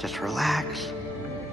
Just relax.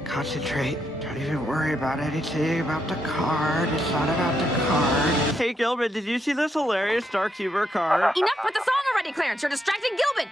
Concentrate. Don't even worry about anything about the card. It's not about the card. Hey, Gilbert, did you see this hilarious dark humor card? Enough with the song already, Clarence. You're distracting Gilbert.